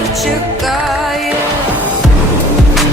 тепер чекає.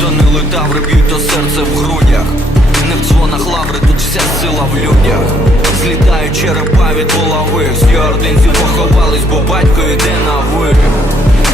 Данили таври б'ють то серце в грудях. Не в дзвонах лаври, тут вся сила в людях. Злітають черепа від голови. Всі ординці поховались, бо батько йде на ви.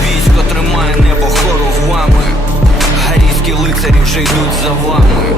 Військо тримає небо хору в вами. Гарійські лицарі вже йдуть за вами.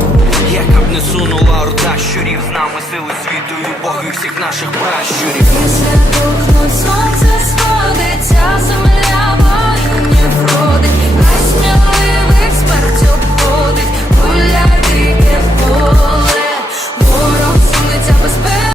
Яка б не сунула орда щурів, з нами сили світу і Боги всіх наших пращурів.